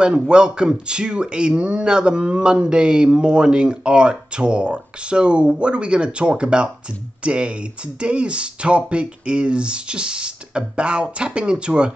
And welcome to another Monday morning art talk. So, what are we going to talk about today? Today's topic is just about tapping into a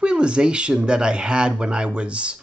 realization that I had when I was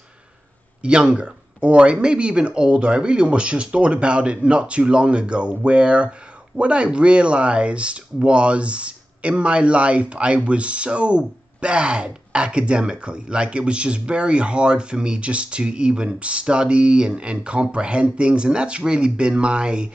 younger or maybe even older. I really almost just thought about it not too long ago where what I realized was in my life I was so bad academically. Like it was just very hard for me just to even study and, and comprehend things. And that's really been my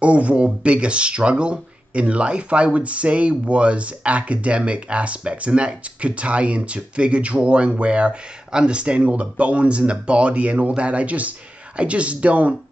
overall biggest struggle in life, I would say, was academic aspects. And that could tie into figure drawing where understanding all the bones in the body and all that. I just I just don't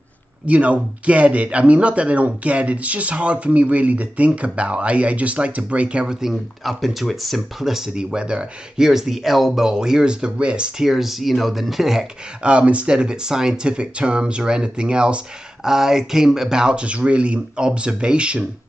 you know, get it. I mean, not that I don't get it. It's just hard for me really to think about. I, I just like to break everything up into its simplicity. Whether here's the elbow, here's the wrist, here's you know the neck, um, instead of its scientific terms or anything else. Uh, it came about just really observation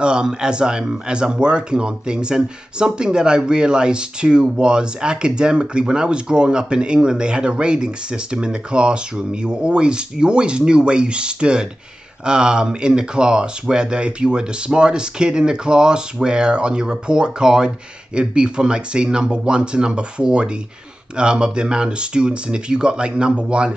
um, as I'm as I'm working on things. And something that I realized too was academically, when I was growing up in England, they had a rating system in the classroom. You always you always knew where you stood. Um, in the class, whether if you were the smartest kid in the class, where on your report card it would be from like say number one to number 40, um, of the amount of students. And if you got like number one,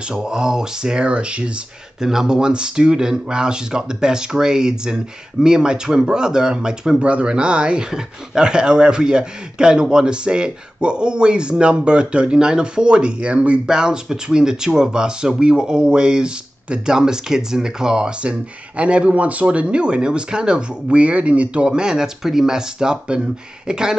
so oh Sarah, she's the number one student. Wow, she's got the best grades. And me and my twin brother, my twin brother and I, however you kind of want to say it, were always number 39 or 40, and we bounced between the two of us. So we were always the dumbest kids in the class and and everyone sort of knew it and it was kind of weird and you thought man that's pretty messed up and it kind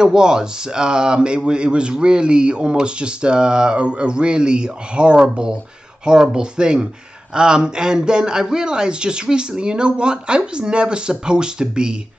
of was. Um, it, w- it was really almost just a, a, a really horrible horrible thing. Um, and then i realized just recently you know what? I was never supposed to be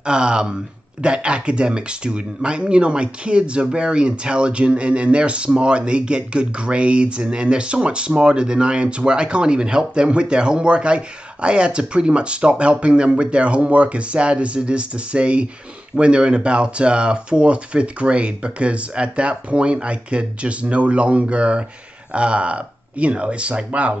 um, that academic student. My you know, my kids are very intelligent and, and they're smart and they get good grades and, and they're so much smarter than I am to where I can't even help them with their homework. I I had to pretty much stop helping them with their homework, as sad as it is to say, when they're in about uh, fourth, fifth grade, because at that point I could just no longer uh, you know it's like wow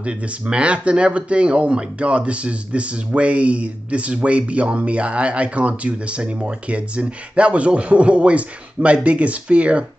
this math and everything oh my god this is this is way this is way beyond me. I i can't do this anymore kids. And that was always my biggest fear.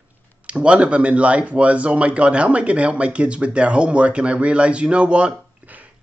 One of them in life was oh my god how am i going to help my kids with their homework? And i realized you know what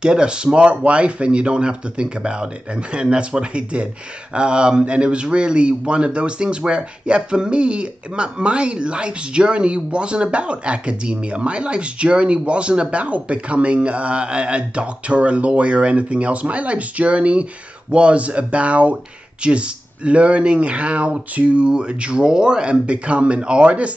get a smart wife and you don't have to think about it. And, and that's what I did. Um, and it was really one of those things where, yeah, for me, my, my life's journey wasn't about academia. My life's journey wasn't about becoming a, a doctor, a lawyer, anything else. My life's journey was about just learning how to draw and become an artist.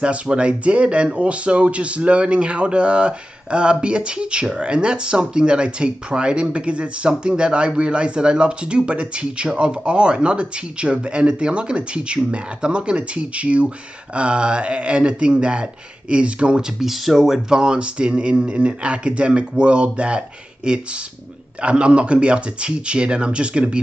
That's what I did. And also just learning how to uh, be a teacher. And that's something that I take pride in because it's something that I realize that I love to do, but a teacher of art, not a teacher of anything. I'm not going to teach you math. I'm not going to teach you uh, anything that is going to be so advanced in, in, in an academic world that it's I'm, I'm, not going to be able to teach it and I'm just going to be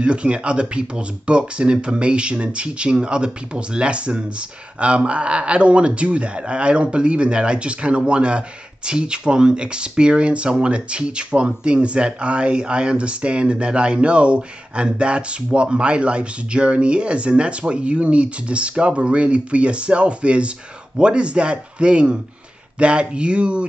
looking at other people's books and information and teaching other people's lessons. Um, I, I, don't want to do that. I, I, don't believe in that. I just kind of want to teach from experience. I want to teach from things that I, I understand and that I know. And that's what my life's journey is. And that's what you need to discover really for yourself is what is that thing that you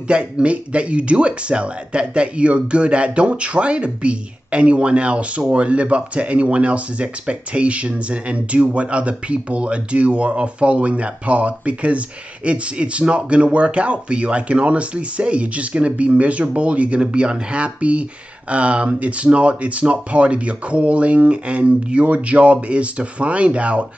that make that you do excel at that that you're good at. Don't try to be anyone else or live up to anyone else's expectations and, and do what other people are do or, or following that path because it's it's not going to work out for you. I can honestly say you're just going to be miserable. You're going to be unhappy um, it's not it's not part of your calling, and your job is to find out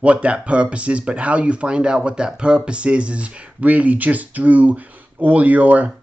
what that purpose is. But how you find out what that purpose is is really just through all your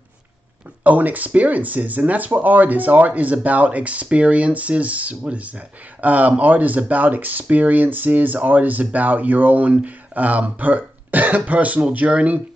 own experiences. And that's what art is. Art is about experiences. What is that? Um, art is about experiences. Art is about your own um, per- personal journey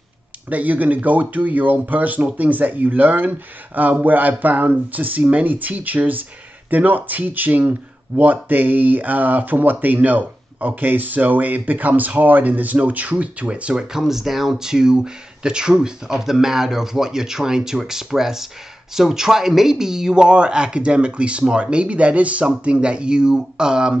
that you're going to go through your own personal things that you learn um, where i found to see many teachers they're not teaching what they uh, from what they know Okay, so it becomes hard and there's no truth to it. So it comes down to the truth of the matter of what you're trying to express. So try. Maybe you are academically smart. Maybe that is something that you um,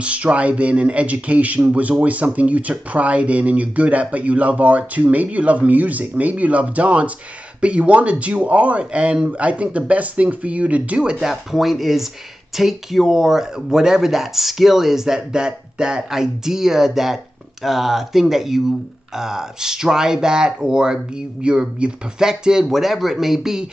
strive in, and education was always something you took pride in, and you're good at. But you love art too. Maybe you love music. Maybe you love dance. But you want to do art, and I think the best thing for you to do at that point is take your whatever that skill is, that that that idea, that uh, thing that you uh, strive at, or you, you're you've perfected, whatever it may be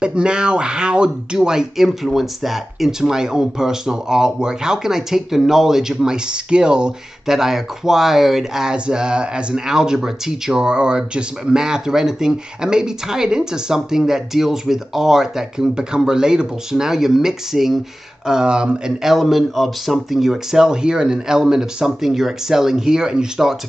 but now, how do I influence that into my own personal artwork? How can I take the knowledge of my skill that I acquired as a, as an algebra teacher or, or just math or anything, and maybe tie it into something that deals with art that can become relatable? So now you're mixing um, an element of something you excel here and an element of something you're excelling here, and you start to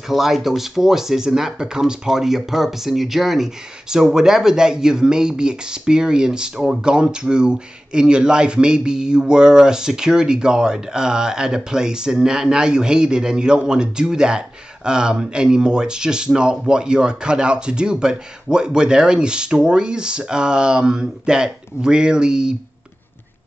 collide those forces, and that becomes part of your purpose and your journey. So, whatever that you've maybe experienced or gone through in your life, maybe you were a security guard uh, at a place, and now, now you hate it and you don't want to do that. Um, anymore. It's just not what you're cut out to do. But what, were there any stories um, that really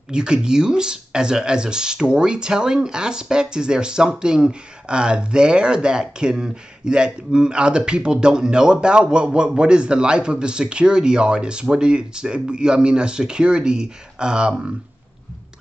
you could use as a as a storytelling aspect? Is there something uh, there that can that other people don't know about? What what what is the life of a security artist? What do you, I mean? A security. Um,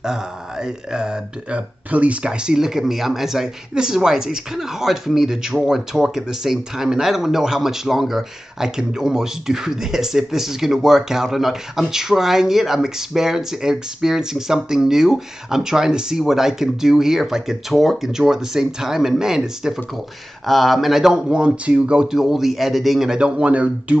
uh, uh, uh, police guy. See, look at me. I'm as I. This is why it's it's kind of hard for me to draw and talk at the same time, and I don't know how much longer I can almost do this. If this is going to work out or not. I'm trying it. I'm experiencing experiencing something new. I'm trying to see what I can do here. If I can talk and draw at the same time, and man, it's difficult. Um, and I don't want to go through all the editing, and I don't want to do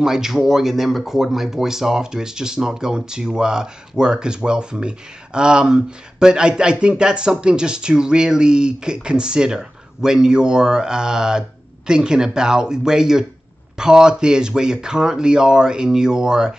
my drawing and then record my voice after. It's just not going to uh, work as well for me. Um, but I, I, think that's something just to really c- consider when you're uh, thinking about where your path is, where you currently are in your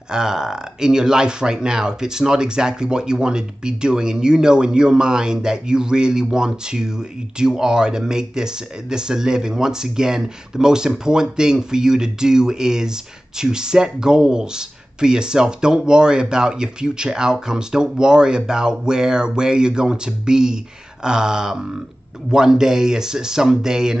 uh, in your life right now. If it's not exactly what you want to be doing, and you know in your mind that you really want to do art and make this this a living. Once again, the most important thing for you to do is to set goals for yourself. Don't worry about your future outcomes. Don't worry about where where you're going to be um, one day, is someday, and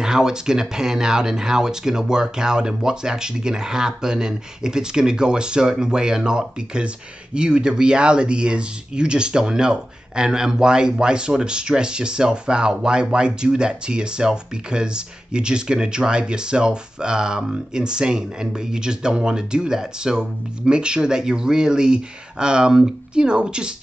how it's going to pan out, and how it's going to work out, and what's actually going to happen, and if it's going to go a certain way or not. Because you, the reality is, you just don't know. And and why why sort of stress yourself out? Why why do that to yourself? Because you're just going to drive yourself um, insane and you just don't want to do that. So make sure that you really um, you know just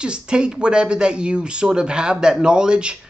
just take whatever that you sort of have that knowledge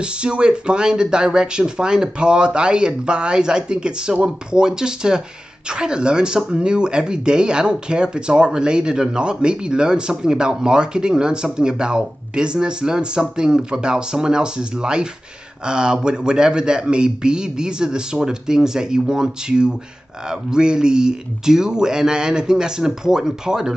pursue it find a direction find a path i advise i think it's so important just to try to learn something new every day. I don't care if it's art related or not. Maybe learn something about marketing, learn something about business, learn something about someone else's life, uh, whatever that may be. These are the sort of things that you want to uh, really do, and I, and I think that's an important part of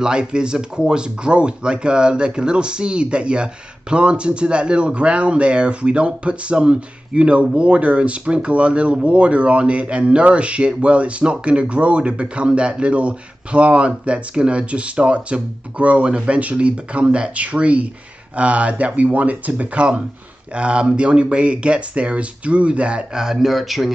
life. Is of course growth, like a like a little seed that you plant into that little ground there. If we don't put some you know water and sprinkle a little water on it and nourish it, well, it's not going to grow to become that little plant that's going to just start to grow and eventually become that tree uh, that we want it to become. Um, the only way it gets there is through that uh, nurturing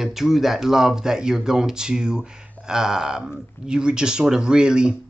and through that love that you're going to um, you just sort of really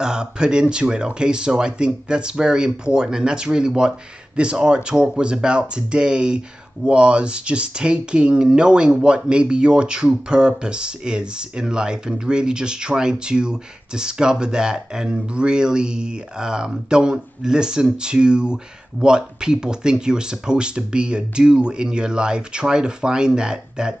uh, put into it. Okay, so I think that's very important, and that's really what this art talk was about today was just taking knowing what maybe your true purpose is in life and really just trying to discover that and really um, don't listen to what people think you're supposed to be or do in your life. Try to find that that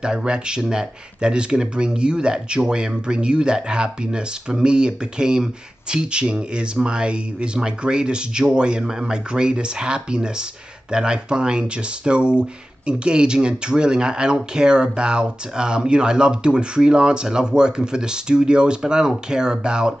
direction that that is going to bring you that joy and bring you that happiness. For me it became teaching is my is my greatest joy and my, my greatest happiness that i find just so engaging and thrilling. I, I don't care about, um, you know, I love doing freelance. I love working for the studios, but I don't care about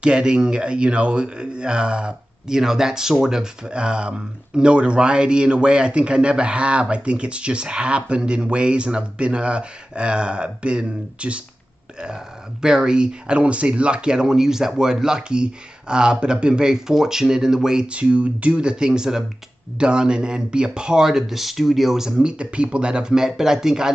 getting, uh, you know, uh, you know that sort of um, notoriety in a way. I think I never have. I think it's just happened in ways, and I've been a uh, been just uh, very. I don't want to say lucky. I don't want to use that word lucky, uh, but I've been very fortunate in the way to do the things that I've done and, and be a part of the studios and meet the people that I've met. But I think I'd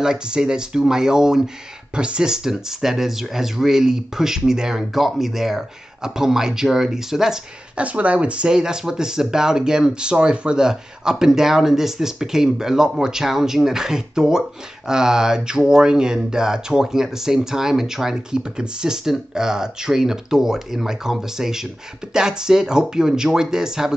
like to say that's through my own persistence that has has really pushed me there and got me there upon my journey. So that's that's what I would say. That's what this is about. Again, sorry for the up and down in this. This became a lot more challenging than I thought. Uh, drawing and uh, talking at the same time and trying to keep a consistent uh, train of thought in my conversation. But that's it. Hope you enjoyed this. Have a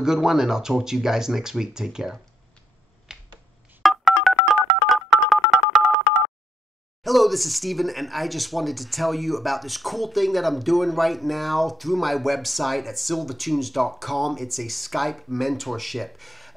good one, and I'll talk to you guys next week. Take care. This is Stephen, and I just wanted to tell you about this cool thing that I'm doing right now through my website at silvertoons.com. It's a Skype mentorship.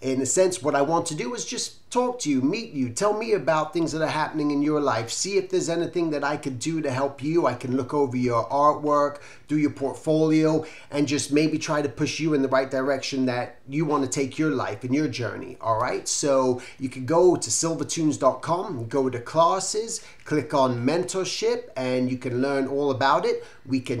In a sense, what I want to do is just talk to you, meet you, tell me about things that are happening in your life, see if there's anything that I could do to help you. I can look over your artwork, do your portfolio, and just maybe try to push you in the right direction that you want to take your life and your journey. All right, so you can go to silvertoons.com, go to classes, click on mentorship, and you can learn all about it. We can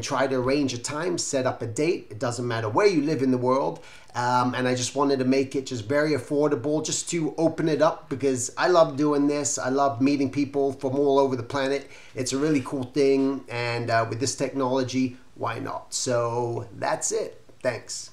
try to arrange a time, set up a date. It doesn't matter where you live in the world. Um, and I just wanted to make it just very affordable, just to open it up because I love doing this. I love meeting people from all over the planet. It's a really cool thing, and uh, with this technology, why not? So that's it. Thanks.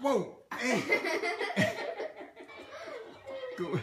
Whoa! Hey! go,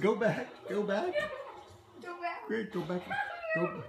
go back. Go back. Go back. Great. Go back. Go.